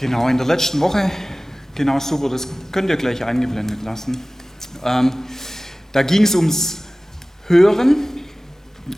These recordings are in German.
Genau, in der letzten Woche, genau super, das könnt ihr gleich eingeblendet lassen. Ähm, da ging es ums Hören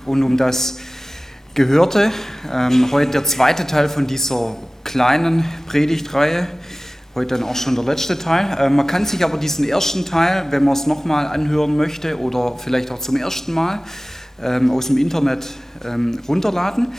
und um das Gehörte. Ähm, heute der zweite Teil von dieser kleinen Predigtreihe. Heute dann auch schon der letzte Teil. Ähm, man kann sich aber diesen ersten Teil, wenn man es nochmal anhören möchte oder vielleicht auch zum ersten Mal, ähm, aus dem Internet ähm, runterladen.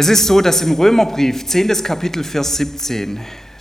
Es ist so, dass im Römerbrief, 10. Kapitel, Vers 17,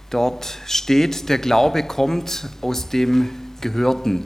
dort steht, der Glaube kommt aus dem Gehörten.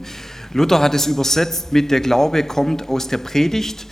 Luther hat es übersetzt mit, der Glaube kommt aus der Predigt.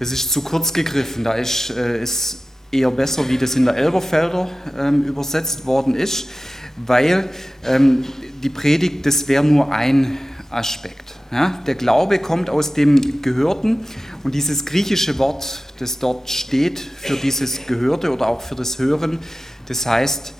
Das ist zu kurz gegriffen, da ist es äh, eher besser, wie das in der Elberfelder ähm, übersetzt worden ist, weil ähm, die Predigt, das wäre nur ein Aspekt. Ja? Der Glaube kommt aus dem Gehörten und dieses griechische Wort, das dort steht für dieses Gehörte oder auch für das Hören, das heißt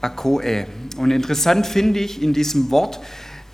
Akoe. Und interessant finde ich in diesem Wort,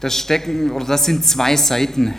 das stecken oder das sind zwei Seiten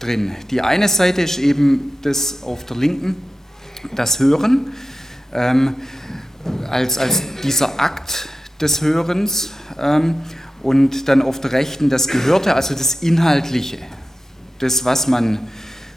drin. Die eine Seite ist eben das auf der linken, das Hören, ähm, als, als dieser Akt des Hörens ähm, und dann auf der rechten das Gehörte, also das Inhaltliche, das, was man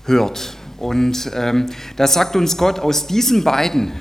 hört. Und ähm, da sagt uns Gott, aus diesen beiden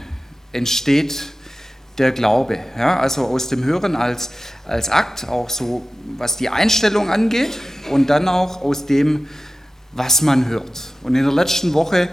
entsteht der Glaube. Ja? Also aus dem Hören als, als Akt, auch so was die Einstellung angeht und dann auch aus dem, was man hört. Und in der letzten Woche,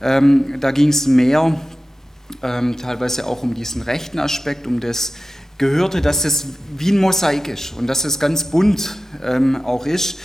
ähm, da ging es mehr ähm, teilweise auch um diesen rechten Aspekt, um das Gehörte, dass es wie ein Mosaik ist und dass es ganz bunt ähm, auch ist.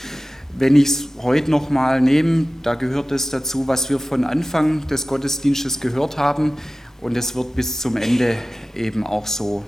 Wenn ich es heute nochmal nehme, da gehört es dazu, was wir von Anfang des Gottesdienstes gehört haben und es wird bis zum Ende eben auch so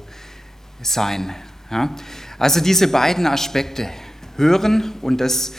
sein. Ja? Also diese beiden Aspekte, Hören und das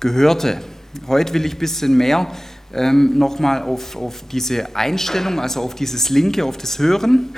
Gehörte. Heute will ich ein bisschen mehr ähm, nochmal auf, auf diese Einstellung, also auf dieses Linke, auf das Hören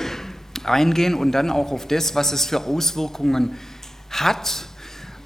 eingehen und dann auch auf das, was es für Auswirkungen hat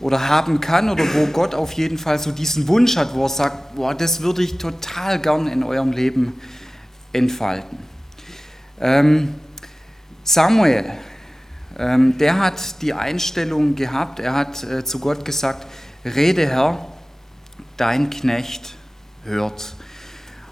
oder haben kann oder wo Gott auf jeden Fall so diesen Wunsch hat, wo er sagt, boah, das würde ich total gern in eurem Leben entfalten. Ähm, Samuel, ähm, der hat die Einstellung gehabt, er hat äh, zu Gott gesagt, rede Herr, dein Knecht hört.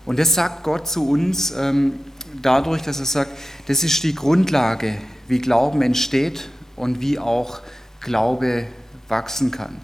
Und das sagt Gott zu uns ähm, dadurch, dass er sagt, das ist die Grundlage, wie Glauben entsteht und wie auch Glaube wachsen kann.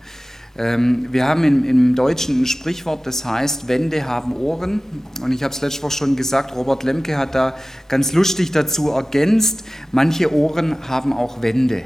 Ähm, wir haben im, Deutschen ein Sprichwort, das heißt, Wände haben Ohren. Und ich habe es letztes Woche schon gesagt, Robert Lemke hat da ganz lustig dazu ergänzt, manche Ohren haben auch Wände.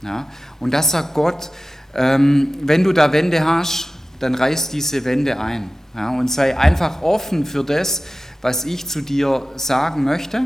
Ja? Und das sagt Gott, ähm, wenn du da Wände hast, dann reiß diese Wände ein. Ja? Und sei einfach offen für das, was ich zu dir sagen möchte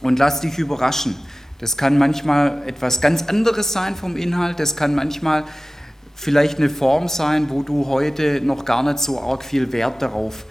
und lass dich überraschen. Das kann manchmal etwas ganz anderes sein vom Inhalt, das kann manchmal vielleicht eine Form sein, wo du heute noch gar nicht so arg viel Wert darauf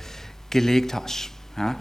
gelegt hast. Ja?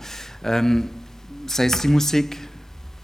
Ähm, sei es die Musik,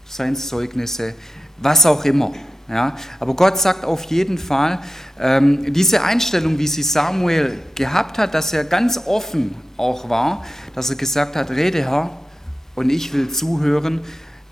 seien es Zeugnisse, was auch immer. Ja? Aber Gott sagt auf jeden Fall, ähm, diese Einstellung, wie sie Samuel gehabt hat, dass er ganz offen auch war, dass er gesagt hat, rede Herr und ich will zuhören,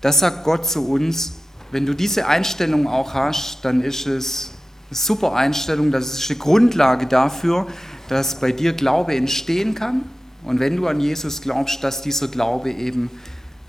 das sagt Gott zu uns, wenn du diese Einstellung auch hast, dann ist es eine super Einstellung, das ist eine Grundlage dafür, dass bei dir Glaube entstehen kann. Und wenn du an Jesus glaubst, dass dieser Glaube eben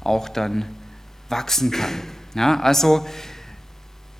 auch dann wachsen kann. Ja, also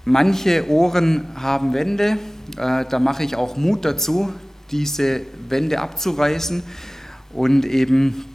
manche Ohren haben Wände, äh, da mache ich auch Mut dazu, diese Wände abzureißen und eben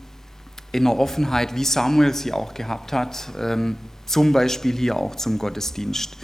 in der Offenheit, wie Samuel sie auch gehabt hat, ähm, zum Beispiel hier auch zum Gottesdienst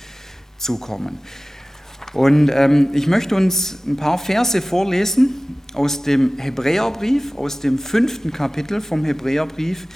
zu kommen. Und ähm, ich möchte uns ein paar Verse vorlesen aus dem Hebräerbrief, aus dem fünften Kapitel vom Hebräerbrief,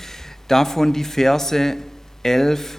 davon die Verse 11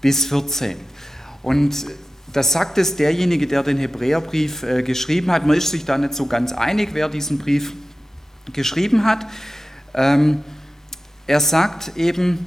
bis 14. Und das sagt es derjenige, der den Hebräerbrief äh, geschrieben hat. Man ist sich da nicht so ganz einig, wer diesen Brief geschrieben hat. Ähm, er sagt eben,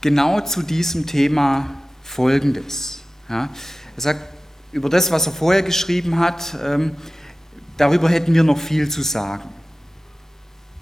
genau zu diesem Thema Folgendes. Ja, er sagt, über das, was er vorher geschrieben hat, ähm, darüber hätten wir noch viel zu sagen.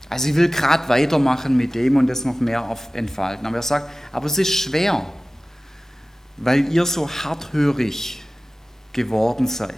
Also ich will gerade weitermachen mit dem und das noch mehr auf entfalten. Aber er sagt, aber es ist schwer. weil ihr so harthörig geworden seid.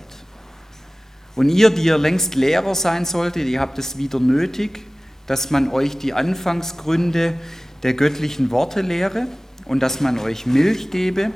Und ihr, die ihr längst Lehrer sein solltet, ihr habt es wieder nötig, dass man euch die Anfangsgründe der göttlichen Worte lehre und dass man euch Milch gebe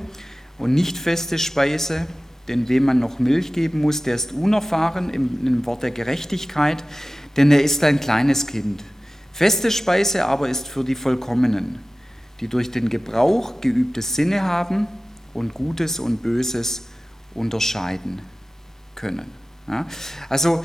und nicht feste Speise, denn wem man noch Milch geben muss, der ist unerfahren im, im Wort der Gerechtigkeit, denn er ist ein kleines Kind. Feste Speise aber ist für die Vollkommenen, die durch den Gebrauch geübte Sinne haben und Gutes und Böses unterscheiden können. Ja? Also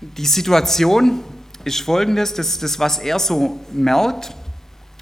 die Situation ist folgendes, das, das was er so merkt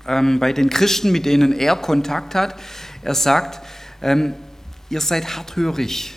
ähm, bei den Christen, mit denen er Kontakt hat. Er sagt, ähm, ihr seid harthörig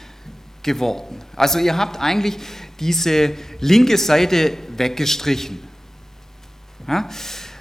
geworden. Also ihr habt eigentlich diese linke Seite weggestrichen. Ja?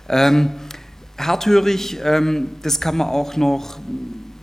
Ähm, harthörig, ähm, das kann man auch noch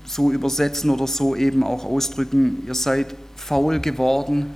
so übersetzen oder so eben auch ausdrücken, ihr seid faul geworden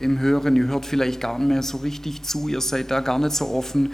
im Hören, ihr hört vielleicht gar nicht mehr so richtig zu, ihr seid da gar nicht so offen.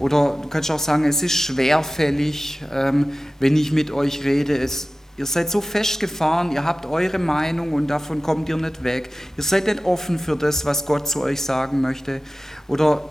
Oder du kannst auch sagen, es ist schwerfällig, ähm, wenn ich mit euch rede. Es, ihr seid so festgefahren, ihr habt eure Meinung und davon kommt ihr nicht weg. Ihr seid nicht offen für das, was Gott zu euch sagen möchte. Oder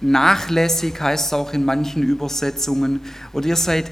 nachlässig heißt es auch in manchen Übersetzungen. Oder ihr seid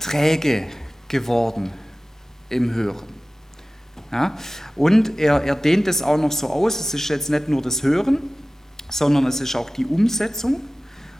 träge geworden im Hören. Ja? Und er, er dehnt es auch noch so aus, es ist jetzt nicht nur das Hören, sondern es ist auch die Umsetzung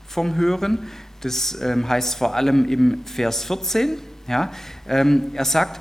vom Hören. Das ähm, heißt vor allem im Vers 14. Ja? Ähm, er sagt,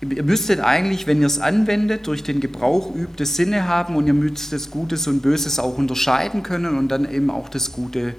ihr müsstet eigentlich, wenn ihr es anwendet, durch den Gebrauch übte Sinne haben und ihr müsstet Gutes und Böses auch unterscheiden können und dann eben auch das Gute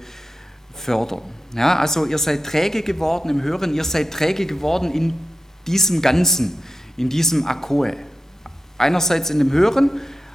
fördern. Ja, also ihr seid träge geworden im Hören, ihr seid träge geworden in diesem Ganzen in diesem Akkoe. Einerseits in dem Hören,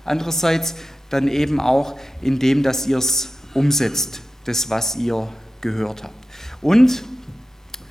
andererseits dann eben auch in dem, dass ihr es umsetzt, das, was ihr gehört habt. Und,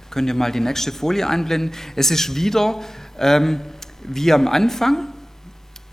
könnt ihr mal die nächste Folie einblenden, es ist wieder ähm, wie am Anfang,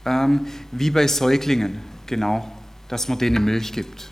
ähm, wie bei Säuglingen, genau, dass man denen Milch gibt.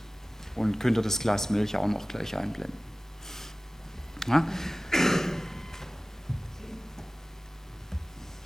Und könnt ihr das Glas Milch auch noch gleich einblenden. Ja?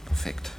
Perfekt.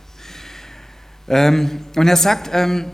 Ähm, und er sagt, ähm,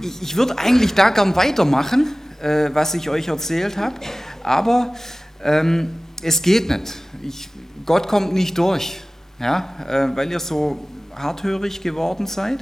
ich, ich würde eigentlich da gern weitermachen, äh, was ich euch erzählt habe, aber ähm, es geht nicht. Ich, Gott kommt nicht durch, ja, äh, weil ihr so harthörig geworden seid.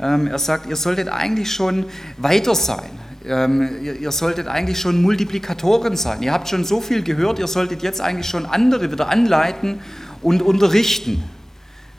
Ähm, er sagt, ihr solltet eigentlich schon weiter sein. Ähm, ihr, ihr, solltet eigentlich schon Multiplikatoren sein. Ihr habt schon so viel gehört, ihr solltet jetzt eigentlich schon andere wieder anleiten und unterrichten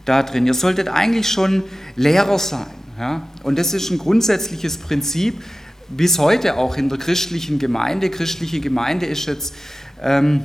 da drin. Ihr solltet eigentlich schon Lehrer sein. Ja? Und das ist ein grundsätzliches Prinzip bis heute auch in der christlichen Gemeinde. Christliche Gemeinde ist jetzt ähm,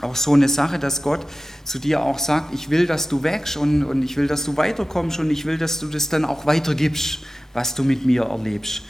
auch so eine Sache, dass Gott zu dir auch sagt, ich will, dass du wächst und, und ich will, dass du weiterkommst und ich will, dass du das dann auch weitergibst, was du mit mir erlebst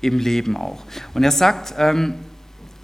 im Leben auch. Und er sagt, ähm,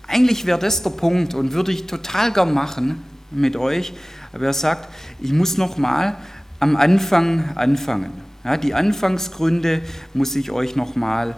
eigentlich wäre das der Punkt und würde ich total gern machen mit euch, aber er sagt, ich muss noch mal am Anfang anfangen. Ja, die Anfangsgründe muss ich euch nochmal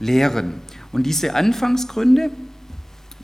lehren. Und diese Anfangsgründe,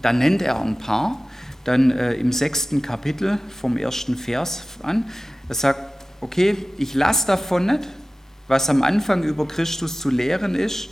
da nennt er ein paar, dann äh, im sechsten Kapitel vom ersten Vers an. Er sagt, okay, ich lasse davon nicht, was am Anfang über Christus zu lehren ist.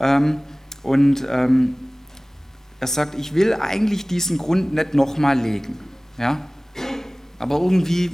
Ähm, und ähm, er sagt, ich will eigentlich diesen Grund nicht nochmal legen. Ja? Aber irgendwie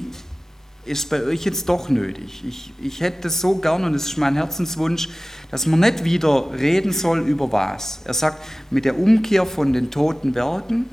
ist bei euch jetzt doch nötig. Ich, ich hätte es so gern, und es ist mein Herzenswunsch, dass man nicht wieder reden soll über was. Er sagt, mit der Umkehr von den toten Werken,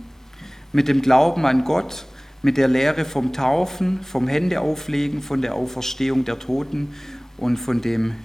mit dem Glauben an Gott, mit der Lehre vom Taufen, vom Händeauflegen, von der Auferstehung der Toten und von dem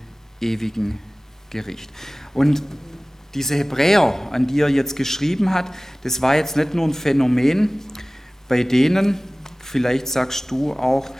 ewigen Gericht. Und diese Hebräer, an die er jetzt geschrieben hat, das war jetzt nicht nur ein Phänomen bei denen, vielleicht sagst du auch,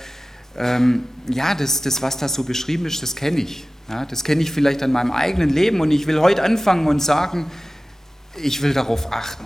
ähm, ja, das, das, was da so beschrieben ist, das kenne ich. Ja, das kenne ich vielleicht an meinem eigenen Leben und ich will heute anfangen und sagen, ich will darauf achten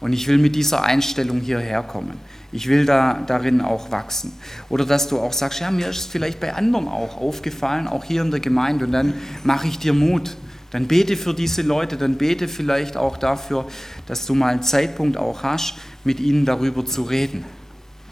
und ich will mit dieser Einstellung hierher kommen. Ich will da darin auch wachsen. Oder dass du auch sagst, ja, mir ist es vielleicht bei anderen auch aufgefallen, auch hier in der Gemeinde und dann mache ich dir Mut. Dann bete für diese Leute, dann bete vielleicht auch dafür, dass du mal einen Zeitpunkt auch hast, mit ihnen darüber zu reden.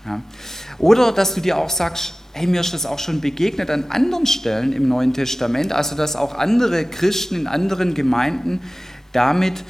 Ja. Oder dass du dir auch sagst, hey, mir ist das auch schon begegnet an anderen Stellen im Neuen Testament, also dass auch andere Christen in anderen Gemeinden damit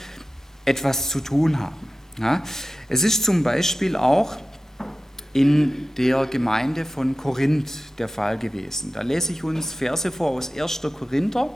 etwas zu tun haben. Ja, es ist zum Beispiel auch in der Gemeinde von Korinth der Fall gewesen. Da lese ich uns Verse vor aus 1. Korinther,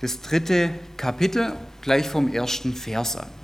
das dritte Kapitel, gleich vom ersten Vers an.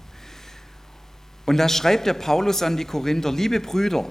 Und da schreibt der Paulus an die Korinther, liebe Brüder,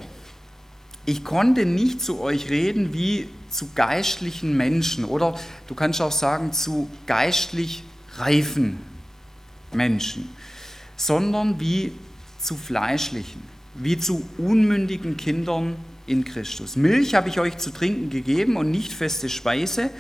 ich konnte nicht zu euch reden wie zu geistlichen Menschen oder du kannst auch sagen zu geistlich reifen Menschen, sondern wie zu fleischlichen, wie zu unmündigen Kindern in Christus. Milch habe ich euch zu trinken gegeben und nicht feste Speise,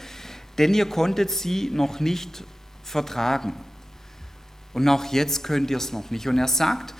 denn ihr konntet sie noch nicht vertragen. Und auch jetzt könnt ihr es noch nicht. Und er sagt,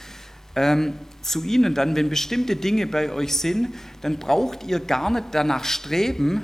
ähm, zu ihnen dann, wenn bestimmte Dinge bei euch sind, dann braucht ihr gar nicht danach streben,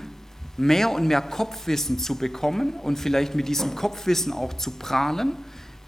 mehr und mehr Kopfwissen zu bekommen und vielleicht mit diesem Kopfwissen auch zu prahlen,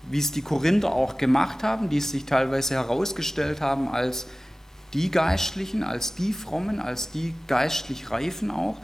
wie es die Korinther auch gemacht haben, die sich teilweise herausgestellt haben als die Geistlichen, als die Frommen, als die geistlich Reifen auch.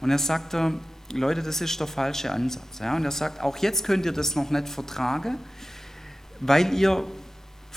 Und er sagte, Leute, das ist der falsche Ansatz. Ja? Und er sagt, auch jetzt könnt ihr das noch nicht vertragen, weil ihr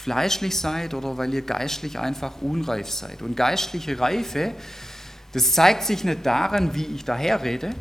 fleischlich seid oder weil ihr geistlich einfach unreif seid. Und geistliche Reife, das zeigt sich nicht daran, wie ich daherrede,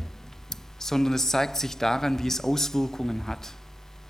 sondern es zeigt sich daran, wie es Auswirkungen hat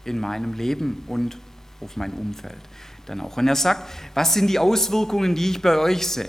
in meinem Leben und auf mein Umfeld dann auch. Und er sagt, was sind die Auswirkungen, die ich bei euch sehe?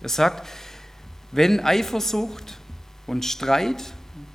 Er sagt, wenn Eifersucht und Streit,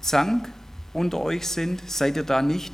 Zank unter euch sind, seid ihr da nicht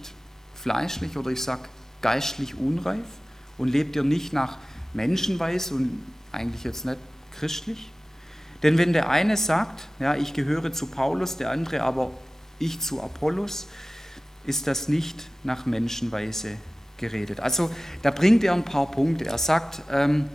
fleischlich oder ich sage geistlich unreif? Und lebt ihr nicht nach Menschenweise und eigentlich jetzt nicht christlich? Denn wenn der eine sagt, ja, ich gehöre zu Paulus, der andere aber ich zu Apollos, ist das nicht nach Menschenweise geredet. Also da bringt er ein paar Punkte. Er sagt ähm,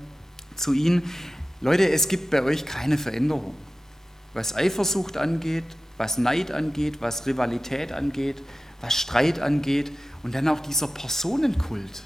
zu ihnen, Leute, es gibt bei euch keine Veränderung. Was Eifersucht angeht, was Neid angeht, was Rivalität angeht, was Streit angeht und dann auch dieser Personenkult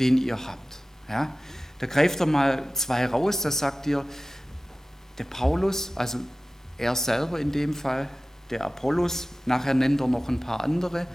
den ihr habt. Ja? Da greift er mal zwei raus, da sagt ihr, der Paulus, also er selber in dem Fall, der Apollos, nachher nennt er noch ein paar andere,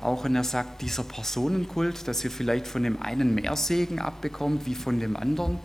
auch wenn er sagt, dieser Personenkult, dass ihr vielleicht von dem einen mehr Segen abbekommt wie von dem anderen,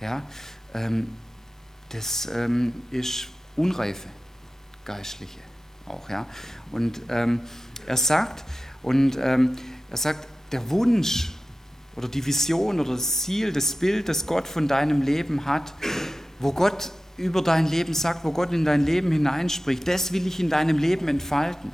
ja, ähm, das ähm, ist Unreife, geistliche auch. Ja. Und ähm, er sagt, und ähm, er sagt, der Wunsch oder die Vision oder das Ziel, das Bild, das Gott von deinem Leben hat, wo Gott über dein Leben sagt, wo Gott in dein Leben hineinspricht, das will ich in deinem Leben entfalten.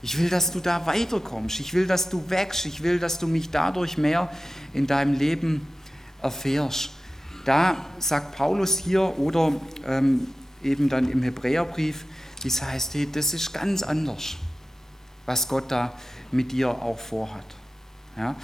Ich will, dass du da weiterkommst. Ich will, dass du wächst. Ich will, dass du mich dadurch mehr in deinem Leben erfährst. Da sagt Paulus hier oder ähm, eben dann im Hebräerbrief, es heißt, hey, das ist ganz anders, was Gott da mit dir auch vorhat. Ja?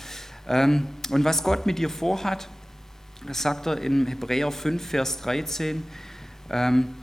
Ähm, und was Gott mit dir vorhat, das sagt er in Hebräer 5, Vers 13, ähm,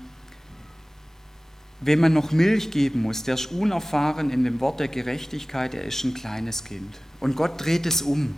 wenn man noch Milch geben muss, der ist unerfahren in dem Wort der Gerechtigkeit, er ist ein kleines Kind. Und Gott dreht es um.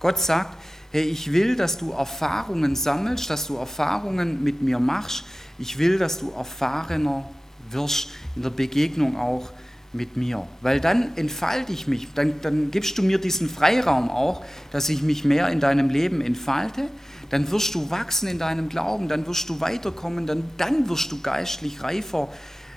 Gott sagt, hey, ich will, dass du Erfahrungen sammelst, dass du Erfahrungen mit mir machst. Ich will, dass du erfahrener wirst in der Begegnung auch mit mir. Weil dann entfalte ich mich, dann, dann gibst du mir diesen Freiraum auch, dass ich mich mehr in deinem Leben entfalte. Dann wirst du wachsen in deinem Glauben, dann wirst du weiterkommen, dann, dann wirst du geistlich reifer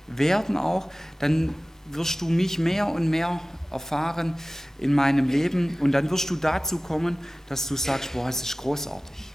werden auch. Dann wirst du mich mehr und mehr erfahren in meinem Leben und dann wirst du dazu kommen, dass du sagst, boah, es ist großartig,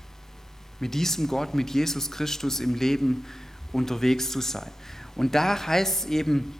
mit diesem Gott, mit Jesus Christus im Leben unterwegs zu sein. Und da heißt es eben,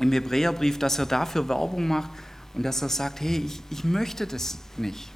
im Hebräerbrief, dass er dafür Werbung macht und dass er sagt, hey, ich, ich möchte das nicht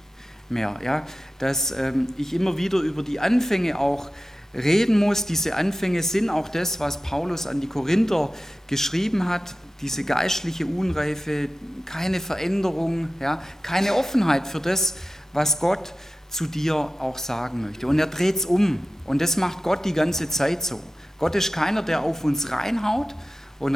mehr. Ja? Dass ähm, ich immer wieder über die Anfänge auch reden muss. Diese Anfänge sind auch das, was Paulus an die Korinther geschrieben hat, diese geistliche Unreife, keine Veränderung, ja? keine Offenheit für das, was Gott zu dir auch sagen möchte. Und er dreht es um. Und das macht Gott die ganze Zeit so. Gott ist keiner, der auf uns reinhaut und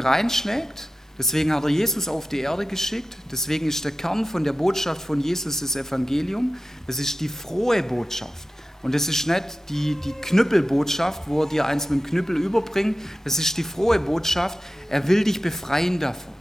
reinschlägt, Deswegen hat er Jesus auf die Erde geschickt. Deswegen ist der Kern von der Botschaft von Jesus das Evangelium. Das ist die frohe Botschaft. Und das ist nicht die, die Knüppelbotschaft, wo er dir eins mit dem Knüppel überbringt. Das ist die frohe Botschaft. Er will dich befreien davon.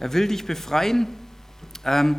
Er will dich befreien ähm,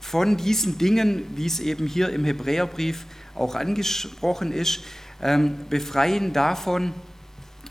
von diesen Dingen, wie es eben hier im Hebräerbrief auch angesprochen ist. Ähm, befreien davon,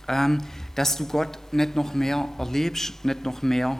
ähm, dass du Gott nicht noch mehr erlebst, nicht noch mehr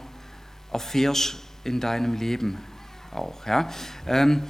erfährst in deinem Leben auch. Ja? Ähm,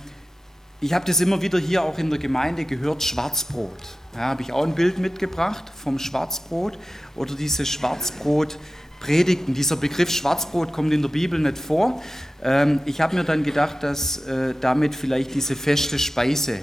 ich habe das immer wieder hier auch in der Gemeinde gehört, Schwarzbrot. Ja, habe ich auch ein Bild mitgebracht vom Schwarzbrot oder diese Schwarzbrot-Predigten. Dieser Begriff Schwarzbrot kommt in der Bibel nicht vor. Ähm, ich habe mir dann gedacht, dass äh, damit vielleicht diese feste Speise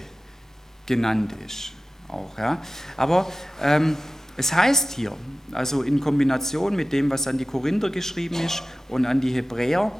genannt ist. Auch, ja. Aber ähm, es heißt hier, also in Kombination mit dem, was an die Korinther geschrieben ist und an die Hebräer,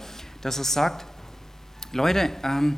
dass er sagt, Leute, ähm,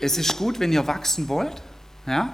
es ist gut, wenn ihr wachsen wollt. Ja?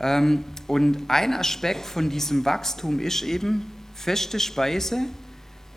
Ähm, und ein Aspekt von diesem Wachstum ist eben, feste Speise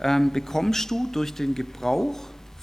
ähm, bekommst du durch den Gebrauch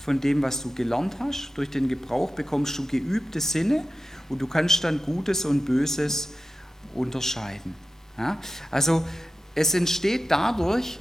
von dem, was du gelernt hast. Durch den Gebrauch bekommst du geübte Sinne und du kannst dann Gutes und Böses unterscheiden. Ja? Also es entsteht dadurch,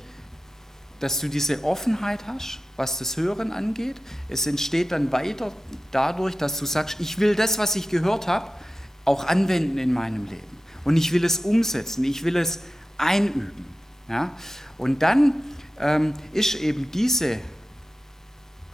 dass du diese Offenheit hast, was das Hören angeht. Es entsteht dann weiter dadurch, dass du sagst, ich will das, was ich gehört habe, auch anwenden in meinem Leben. Und ich will es umsetzen, ich will es einüben. Ja? Und dann ähm, ist eben diese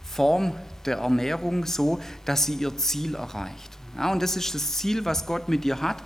Form der Ernährung so, dass sie ihr Ziel erreicht. Ja, und das ist das Ziel, was Gott mit dir hat.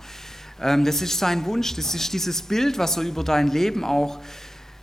Ähm, das ist sein Wunsch, das ist dieses Bild, was er über dein Leben auch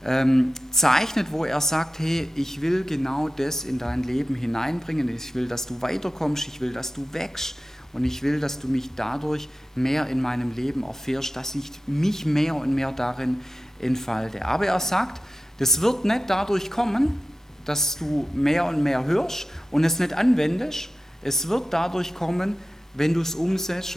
ähm, zeichnet, wo er sagt, hey, ich will genau das in dein Leben hineinbringen, ich will, dass du weiterkommst, ich will, dass du wächst und ich will, dass du mich dadurch mehr in meinem Leben erfährst, dass ich mich mehr und mehr darin entfalte. Aber er sagt, das wird nicht dadurch kommen, dass du mehr und mehr hörst und es nicht anwendest. Es wird dadurch kommen, wenn du es umsetzt,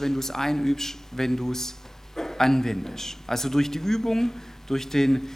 wenn du es einübst, wenn du es anwendest. Also durch die Übung, durch den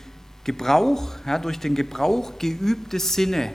Gebrauch, ja, durch den Gebrauch geübte Sinne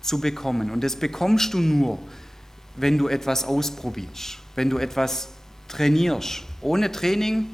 zu bekommen. Und das bekommst du nur, wenn du etwas ausprobierst, wenn du etwas trainierst. Ohne Training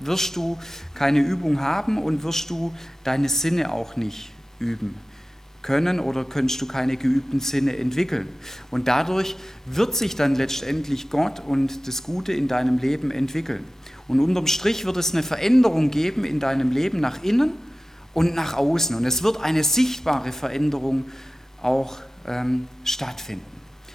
wirst du keine Übung haben und wirst du deine Sinne auch nicht üben können oder könntest du keine geübten Sinne entwickeln. Und dadurch wird sich dann letztendlich Gott und das Gute in deinem Leben entwickeln. Und unterm Strich wird es eine Veränderung geben in deinem Leben nach innen und nach außen. Und es wird eine sichtbare Veränderung auch ähm, stattfinden.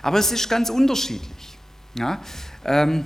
Aber es ist ganz unterschiedlich. Ja? Ähm,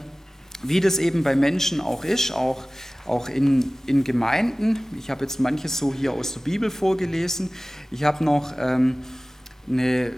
wie das eben bei Menschen auch ist, auch auch in, in Gemeinden. Ich habe jetzt manches so hier aus der Bibel vorgelesen. Ich habe noch ähm, eine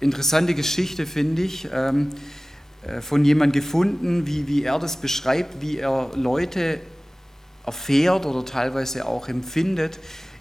interessante Geschichte, finde ich, ähm, äh, von jemandem gefunden, wie, wie er das beschreibt, wie er Leute erfährt oder teilweise auch empfindet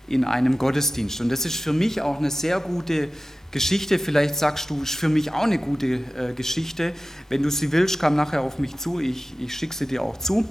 in einem Gottesdienst. Und das ist für mich auch eine sehr gute Geschichte. Vielleicht sagst du, ist für mich auch eine gute äh, Geschichte. Wenn du sie willst, komm nachher auf mich zu. Ich, ich schicke sie dir auch zu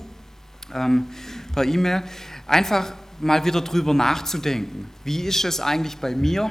ähm, per E-Mail, einfach mal wieder drüber nachzudenken. Wie ist es eigentlich bei mir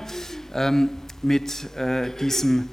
ähm, mit äh, diesem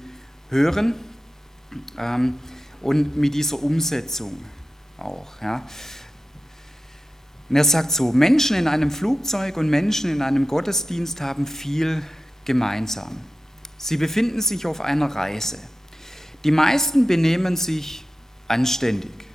Hören ähm, und mit dieser Umsetzung auch? Ja? Und er sagt so, Menschen in einem Flugzeug und Menschen in einem Gottesdienst haben viel gemeinsam. Sie befinden sich auf einer Reise. Die meisten benehmen sich anständig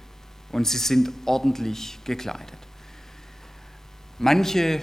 und sie sind ordentlich gekleidet. Manche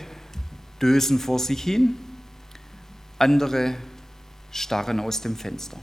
dösen vor sich hin, andere starren aus dem Fenster.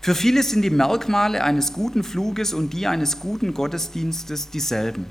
Für viele sind die Merkmale eines guten Fluges und die eines guten Gottesdienstes dieselben.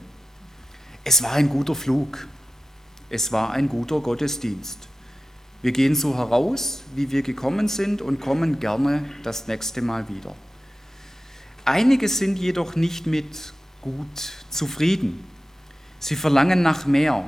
Es war ein guter Flug, es war ein guter Gottesdienst. Wir gehen so heraus, wie wir gekommen sind und kommen gerne das nächste Mal wieder. Einige sind jedoch nicht mit gut zufrieden. Sie verlangen nach mehr.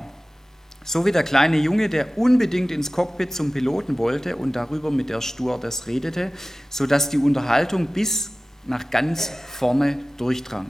So wie der kleine Junge, der unbedingt ins Cockpit zum Piloten wollte und darüber mit der Stewardess redete, sodass die Unterhaltung bis nach ganz vorne durchdrang.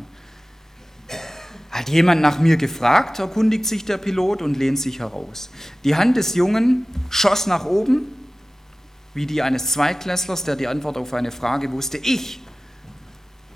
Hat jemand nach mir gefragt, erkundigt sich der Pilot und lehnt sich heraus. Die Hand des Jungen schoss nach oben, wie die eines Zweitklässlers, der die Antwort auf eine Frage wusste. Ich,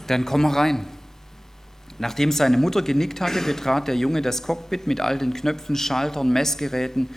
dann komm herein. Nachdem seine Mutter genickt hatte, betrat der Junge das Cockpit mit all den Knöpfen, Schaltern, Messgeräten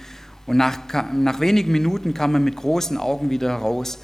und nach, nach wenigen Minuten kam er mit großen Augen wieder heraus.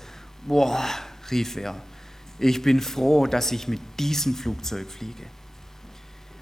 Boah, rief er, ich bin froh, dass ich mit diesem Flugzeug fliege.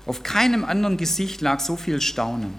Auf keinem anderen Gesicht lag so viel Staunen.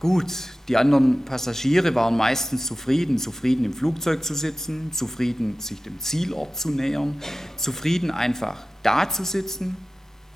Gut, die anderen Passagiere waren meistens zufrieden, zufrieden im Flugzeug zu sitzen, zufrieden sich dem Zielort zu nähern, zufrieden einfach da zu sitzen,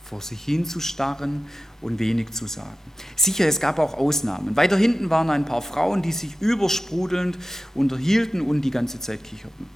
vor sich hinzustarren und wenig zu sagen. Sicher, es gab auch Ausnahmen. Weiter hinten waren ein paar Frauen, die sich übersprudelnd unterhielten und die ganze Zeit kicherten.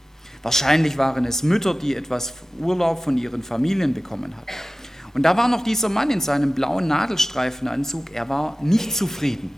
Wahrscheinlich waren es Mütter, die etwas Urlaub von ihren Familien bekommen hatten. Und da war noch dieser Mann in seinem blauen Nadelstreifenanzug. Er war nicht zufrieden.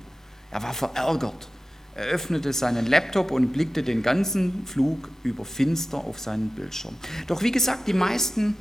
Er war verärgert. Er öffnete seinen Laptop und blickte den ganzen Flug über finster auf seinen Bildschirm. Doch wie gesagt, die meisten,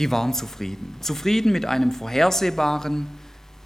die waren zufrieden. Zufrieden mit einem vorhersehbaren,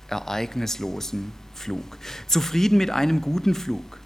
ereignislosen Flug. Zufrieden mit einem guten Flug.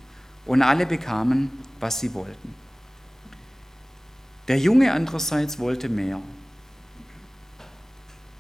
Und alle bekamen, was sie wollten. Der Junge andererseits wollte mehr.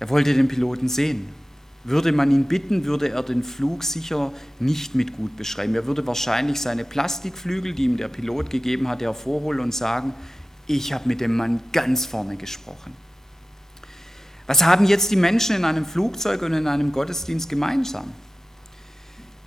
Er wollte den Piloten sehen. Würde man ihn bitten, würde er den Flug sicher nicht mit gut beschreiben. Er würde wahrscheinlich seine Plastikflügel, die ihm der Pilot gegeben hatte, hervorholen und sagen, ich habe mit dem Mann ganz vorne gesprochen. Was haben jetzt die Menschen in einem Flugzeug und in einem Gottesdienst gemeinsam?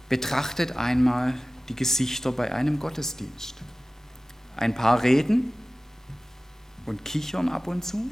Betrachtet einmal die Gesichter bei einem Gottesdienst. Ein paar reden und kichern ab und zu,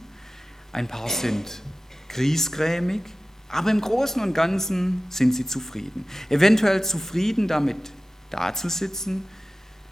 ein paar sind griesgrämig, aber im Großen und Ganzen sind sie zufrieden. Eventuell zufrieden damit dazusitzen,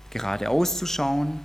geradeaus zu schauen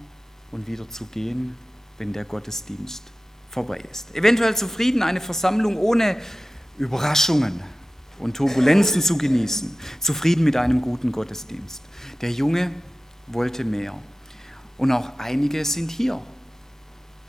und wieder zu gehen, wenn der Gottesdienst vorbei ist. Eventuell zufrieden, eine Versammlung ohne Überraschungen und Turbulenzen zu genießen. Zufrieden mit einem guten Gottesdienst. Der Junge wollte mehr. Und auch einige sind hier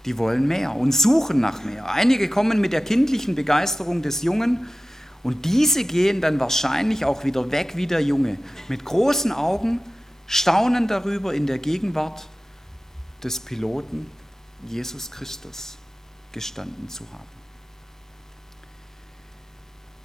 die wollen mehr und suchen nach mehr. Einige kommen mit der kindlichen Begeisterung des Jungen und diese gehen dann wahrscheinlich auch wieder weg wie der Junge, mit großen Augen, staunen darüber, in der Gegenwart des Piloten Jesus Christus gestanden zu haben.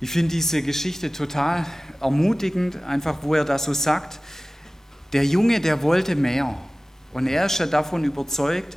Ich finde diese Geschichte total ermutigend, einfach wo er da so sagt, der Junge, der wollte mehr. Und er ist ja davon überzeugt,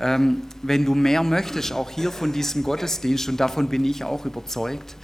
ähm, wenn du mehr möchtest, auch hier von diesem Gottesdienst, und davon bin ich auch überzeugt.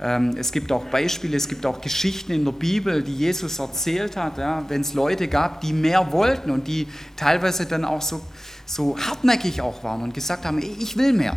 Ähm, es gibt auch Beispiele, es gibt auch Geschichten in der Bibel, die Jesus erzählt hat, ja, wenn es Leute gab, die mehr wollten und die teilweise dann auch so, so hartnäckig auch waren und gesagt haben, ich will mehr,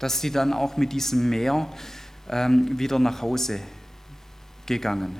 dass sie dann auch mit diesem Mehr ähm, wieder nach Hause gegangen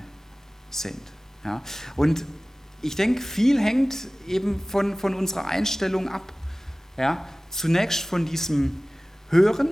sind. Ja. Und ich denke, viel hängt eben von, von unserer Einstellung ab. Ja, zunächst von diesem Hören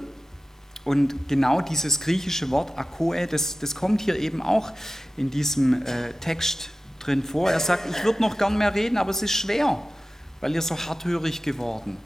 und genau dieses griechische Wort Akoe, das, das kommt hier eben auch in diesem äh, Text drin vor. Er sagt, ich würde noch gern mehr reden, aber es ist schwer, weil ihr so harthörig geworden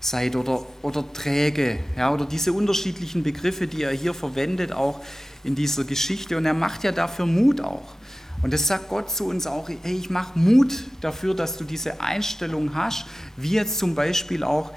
seid oder, oder träge, ja, oder diese unterschiedlichen Begriffe, die er hier verwendet, auch in dieser Geschichte. Und er macht ja dafür Mut auch. Und das sagt Gott zu uns auch, hey, ich mache Mut dafür, dass du diese Einstellung hast, wie jetzt zum Beispiel auch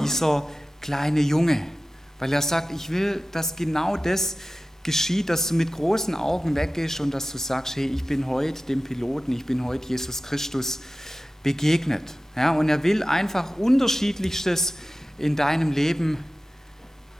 dieser kleine Junge, weil er sagt, ich will, dass genau das geschieht, dass du mit großen Augen weggehst und dass du sagst, hey, ich bin heute dem Piloten, ich bin heute Jesus Christus begegnet. Ja, und er will einfach unterschiedlichstes in deinem Leben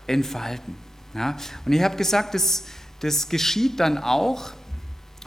entfalten. Ja, und ich habe gesagt, das, das geschieht dann auch,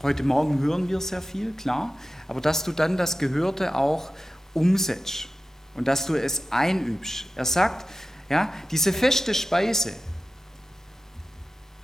Heute Morgen hören wir sehr viel, klar, aber dass du dann das Gehörte auch umsetzt und dass du es einübst. Er sagt, ja, diese feste Speise,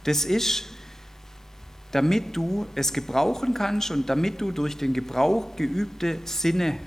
das ist, damit du es gebrauchen kannst und damit du durch den Gebrauch geübte Sinne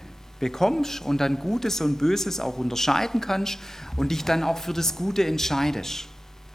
bekommst und dann Gutes und Böses auch unterscheiden kannst und dich dann auch für das Gute entscheidest.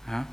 Ja?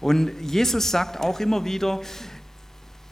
Und Jesus sagt auch immer wieder,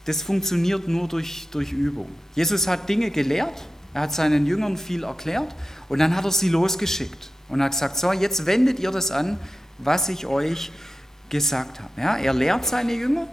das funktioniert nur durch, durch Übung. Jesus hat Dinge gelehrt, er hat seinen Jüngern viel erklärt und dann hat er sie losgeschickt und hat gesagt, so, jetzt wendet ihr das an, was ich euch gesagt habe. Ja, er lehrt seine Jünger,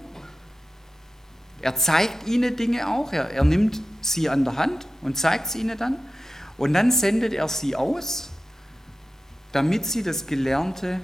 er zeigt ihnen Dinge auch, er, er nimmt sie an der Hand und zeigt sie ihnen dann und dann sendet er sie aus, damit sie das Gelernte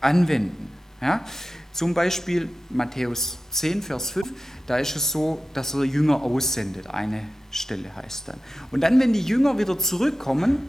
anwenden. Ja? Zum Beispiel Matthäus 10, Vers 5, da ist es so, dass er Jünger aussendet. Eine Stelle heißt dann. Und dann, wenn die Jünger wieder zurückkommen,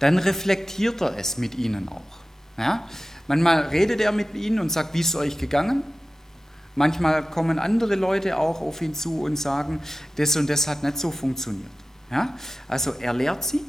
dann reflektiert er es mit ihnen auch. Ja? Manchmal redet er mit ihnen und sagt, wie ist es euch gegangen? Manchmal kommen andere Leute auch auf ihn zu und sagen, das und das hat nicht so funktioniert. Ja? Also er lehrt sie,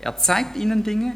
er zeigt ihnen Dinge,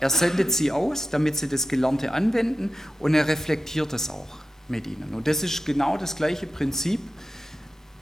er sendet sie aus, damit sie das Gelernte anwenden und er reflektiert es auch mit ihnen. Und das ist genau das gleiche Prinzip,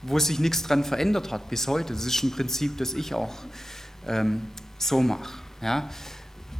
wo sich nichts dran verändert hat bis heute. Das ist ein Prinzip, das ich auch ähm, so mache. Ja?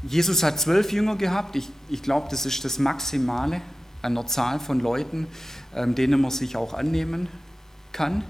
Jesus hat zwölf Jünger gehabt. Ich, ich glaube, das ist das Maximale an der Zahl von Leuten, ähm, denen man sich auch annehmen kann,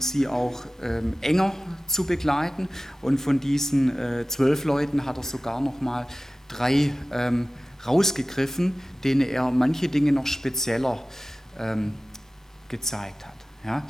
sie auch ähm, enger zu begleiten. Und von diesen äh, zwölf Leuten hat er sogar noch mal drei ähm, rausgegriffen, denen er manche Dinge noch spezieller ähm, gezeigt hat. Ja?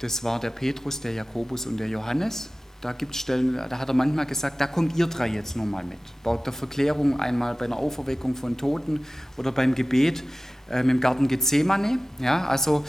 Das war der Petrus, der Jakobus und der Johannes. Da gibt Stellen, da hat er manchmal gesagt, da kommt ihr drei jetzt nur mal mit. Bei der Verklärung einmal bei einer Auferweckung von Toten oder beim Gebet ähm, im Garten Gethsemane. Ja, also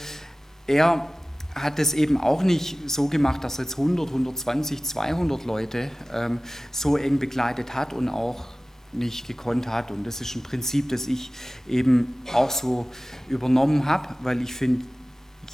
er hat es eben auch nicht so gemacht, dass er jetzt 100, 120, 200 Leute ähm, so eng begleitet hat und auch nicht gekonnt hat. Und das ist ein Prinzip, das ich eben auch so übernommen habe, weil ich finde,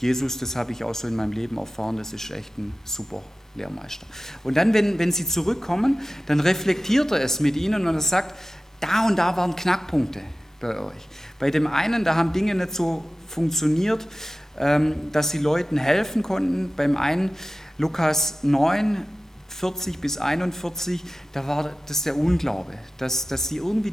Jesus, das habe ich auch so in meinem Leben erfahren, das ist echt ein super Lehrmeister. Und dann, wenn, wenn sie zurückkommen, dann reflektiert er es mit ihnen und er sagt, da und da waren Knackpunkte bei euch. Bei dem einen, da haben Dinge nicht so funktioniert, dass sie Leuten helfen konnten. Beim einen, Lukas 9, 40 bis 41, da war das der Unglaube, dass, dass sie irgendwie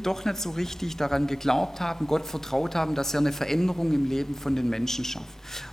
doch nicht so richtig daran geglaubt haben, Gott vertraut haben, dass er eine Veränderung im Leben von den Menschen schafft.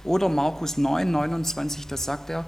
Oder Markus 9, 29, da sagt er,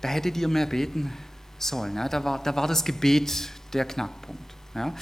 da hättet ihr mehr beten sollen. Ja, da, war, da war das Gebet der Knackpunkt. Ja.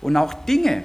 Und auch Dinge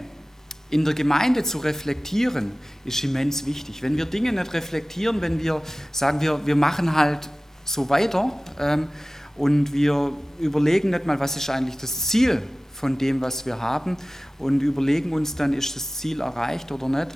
in der Gemeinde zu reflektieren, ist immens wichtig. Wenn wir Dinge nicht reflektieren, wenn wir sagen, wir, wir machen halt so weiter ähm, und wir überlegen nicht mal, was ist eigentlich das Ziel von dem, was wir haben und überlegen uns dann, ist das Ziel erreicht oder nicht,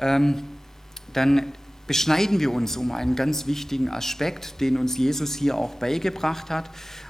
ähm, dann beschneiden wir uns um einen ganz wichtigen Aspekt, den uns Jesus hier auch beigebracht hat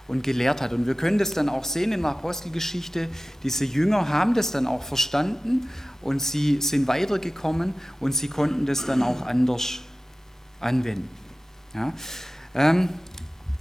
und gelehrt hat. Und wir können das dann auch sehen in der Apostelgeschichte. Diese Jünger haben das dann auch verstanden und sie sind weitergekommen und sie konnten das dann auch anders anwenden. Ja? Ähm,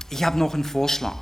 ich habe noch einen Vorschlag.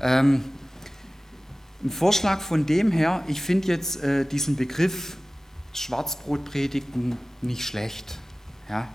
Ähm, ein Vorschlag von dem her, ich finde jetzt äh, diesen Begriff Schwarzbrotpredigten nicht schlecht. Ja?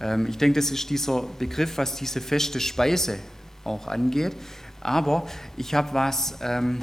Ähm, ich denke, das ist dieser Begriff, was diese feste Speise auch angeht. Aber ich habe was ähm,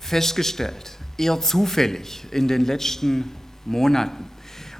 festgestellt, eher zufällig in den letzten Monaten.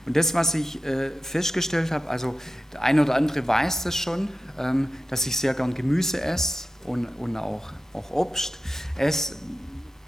Und das, was ich äh, festgestellt habe, also der eine oder andere weiß das schon, ähm, dass ich sehr gern Gemüse esse und, und auch, auch Obst esse.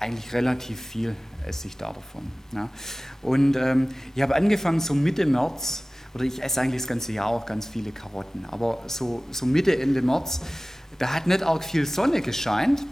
Eigentlich relativ viel esse ich da davon. Ja. Und ähm, ich habe angefangen so Mitte März oder ich esse eigentlich das ganze Jahr auch ganz viele Karotten, aber so, so Mitte, Ende März, da hat nicht arg viel Sonne gescheint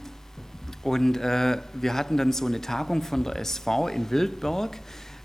und äh, wir hatten dann so eine Tagung von der SV in Wildberg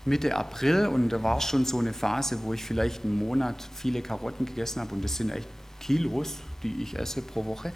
Mitte April und da war schon so eine Phase, wo ich vielleicht einen Monat viele Karotten gegessen habe und das sind echt Kilos, die ich esse pro Woche.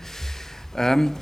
Ähm,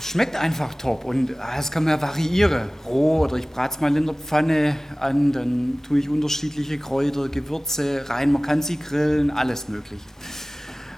schmeckt einfach top und ah, das kann man ja variieren. Roh oder ich brate es mal in der Pfanne an, dann tue ich unterschiedliche Kräuter, Gewürze rein, man kann sie grillen, alles Mögliche.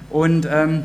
Und ähm,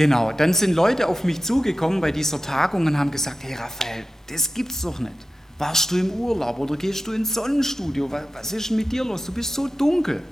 genau, dann sind Leute auf mich zugekommen bei dieser Tagung und haben gesagt: Hey Raphael, das gibt's doch nicht. Warst du im Urlaub oder gehst du ins Sonnenstudio? Was ist denn mit dir los? Du bist so dunkel.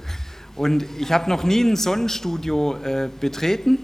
Und ich habe noch nie ein Sonnenstudio äh, betreten.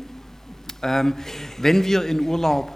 Ähm, wenn wir in Urlaub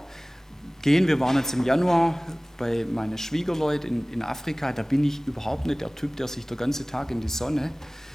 gehen. Wir waren jetzt im Januar bei meinen Schwiegerleuten in, in Afrika. Da bin ich überhaupt nicht der Typ, der sich den ganzen Tag in die Sonne äh,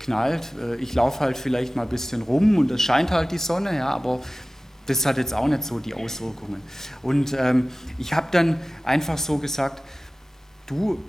knallt. Äh, ich laufe halt vielleicht mal ein bisschen rum und es scheint halt die Sonne, ja, aber das hat jetzt auch nicht so die Auswirkungen. Und ähm, ich habe dann einfach so gesagt, du,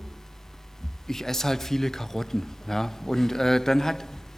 ich esse halt viele Karotten. Ja? Und äh, dann hat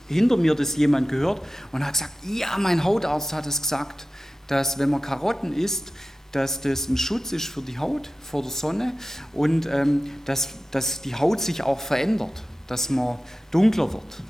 hinter mir das jemand gehört und hat gesagt, ja, mein Hautarzt hat es gesagt, dass wenn man Karotten isst, dass das ein Schutz ist für die Haut vor der Sonne und ähm, dass, dass die Haut sich auch verändert dass man dunkler wird,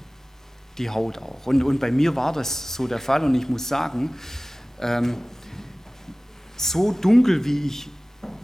die Haut auch. Und, und bei mir war das so der Fall und ich muss sagen, ähm, so dunkel wie ich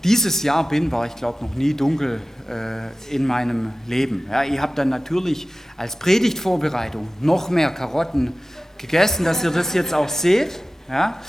dieses Jahr bin, war ich glaube noch nie dunkel äh, in meinem Leben. Ja, ich habe dann natürlich als Predigtvorbereitung noch mehr Karotten gegessen, dass ihr das jetzt auch seht, ja,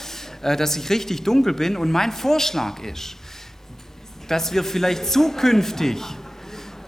äh, dass ich richtig dunkel bin. Und mein Vorschlag ist, dass wir vielleicht zukünftig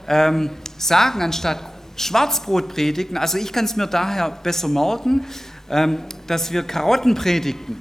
ähm, sagen, anstatt Schwarzbrot predigen, also ich kann es mir daher besser merken, ähm, dass wir Karotten predigen,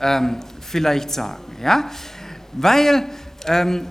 ähm, vielleicht sagen. Ja? Weil ähm,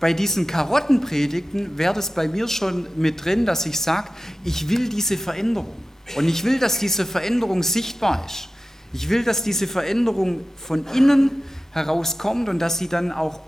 bei diesen Karottenpredigten wäre das bei mir schon mit drin, dass ich sage, ich will diese Veränderung. Und ich will, dass diese Veränderung sichtbar ist. Ich will, dass diese Veränderung von innen herauskommt und dass sie dann auch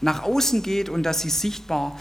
nach außen geht und dass sie sichtbar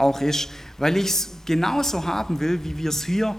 auch ist, weil ich es genauso haben will, wie wir es hier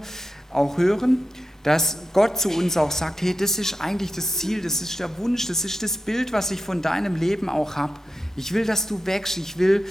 auch hören, dass Gott zu uns auch sagt, hey, das ist eigentlich das Ziel, das ist der Wunsch, das ist das Bild, was ich von deinem Leben auch habe. Ich will, dass du wächst, ich will,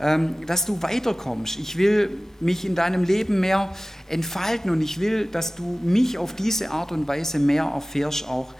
ähm, dass du weiterkommst, ich will mich in deinem Leben mehr entfalten und ich will, dass du mich auf diese Art und Weise mehr erfährst, auch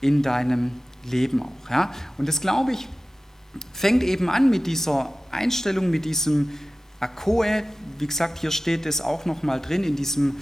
in deinem Leben auch. Ja? Und das glaube ich, fängt eben an mit dieser Einstellung, mit diesem Akoe. Wie gesagt, hier steht es auch nochmal drin, in diesem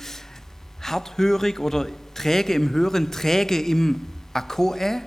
harthörig oder träge im Hören, träge im Akoe.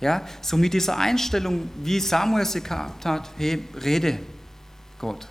Ja, so mit dieser Einstellung, wie Samuel sie gehabt hat, hey, rede Gott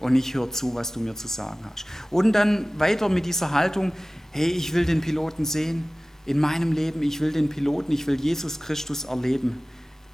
und ich höre zu, was du mir zu sagen hast. Und dann weiter mit dieser Haltung, hey, ich will den Piloten sehen in meinem Leben, ich will den Piloten, ich will Jesus Christus erleben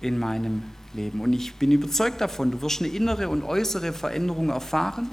in meinem Leben. Und ich bin überzeugt davon, du wirst eine innere und äußere Veränderung erfahren,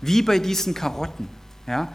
wie bei diesen Karotten. Ja?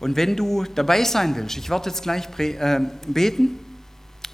Und wenn du dabei sein willst, ich werde jetzt gleich äh, beten,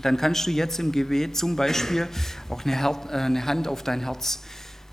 dann kannst du jetzt im Gebet zum Beispiel auch äh, eine Hand auf dein Herz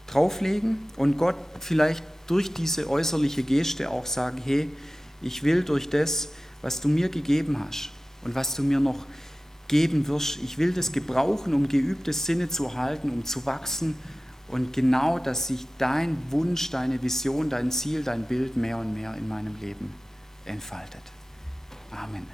drauflegen und Gott vielleicht durch diese äußerliche Geste auch sagen, hey, ich will durch das, was du mir gegeben hast und was du mir noch geben wirst. Ich will das gebrauchen, um geübte Sinne zu erhalten, um zu wachsen und genau, dass sich dein Wunsch, deine Vision, dein Ziel, dein Bild mehr und mehr in meinem Leben entfaltet. Amen.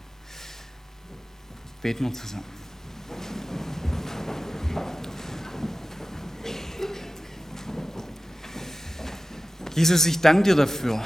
Beten wir zusammen. Jesus, ich danke dir dafür,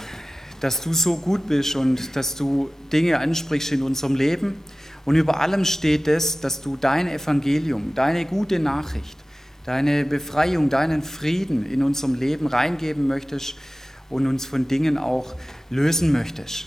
dass du so gut bist und dass du Dinge ansprichst in unserem Leben und über allem steht es, dass du dein Evangelium, deine gute Nachricht, deine Befreiung, deinen Frieden in unserem Leben reingeben möchtest und uns von Dingen auch lösen möchtest.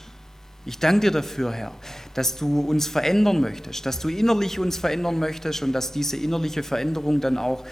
Ich danke dir dafür, Herr, dass du uns verändern möchtest, dass du innerlich uns verändern möchtest und dass diese innerliche Veränderung dann auch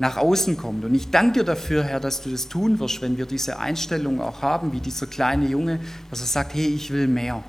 nach außen kommt. Und ich danke dir dafür, Herr, dass du das tun wirst, wenn wir diese Einstellung auch haben, wie dieser kleine Junge, dass er sagt, hey, ich will mehr.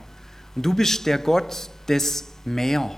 Und du bist der Gott des Mehr.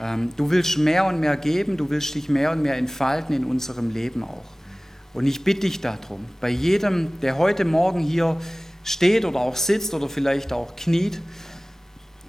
Ähm, du willst mehr und mehr geben, du willst dich mehr und mehr entfalten in unserem Leben auch. Und ich bitte dich darum, bei jedem, der heute Morgen hier steht oder auch sitzt oder vielleicht auch kniet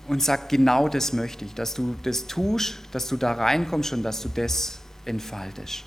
und sagt, genau das möchte ich, dass du das tust, dass du da reinkommst und dass du das entfaltest.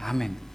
Amen.